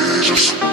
Jesus.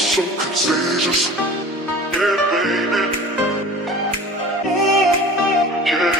so contagious. Yeah, baby. Ooh, yeah.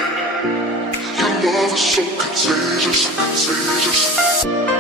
Your love is so contagious, contagious.